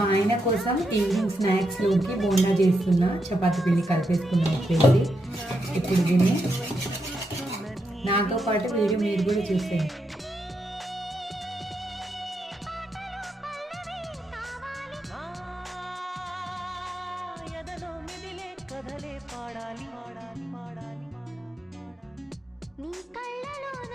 మా ఆయన కోసం ఈవినింగ్ స్నాక్స్లోకి బోండా చేస్తున్నా. చపాతి పిండి కలిపేసుకున్నాం వచ్చేసి ఇప్పుడు దీన్ని నాతో పాటు వీడియో మీరు కూడా చూసేయండి.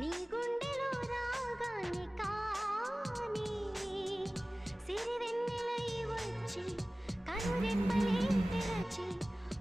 నీ గుండెలో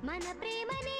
మన ప్రేమనే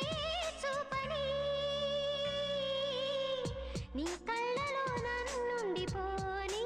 చూపని నీ కళ్ళలో నన్నుండిపోని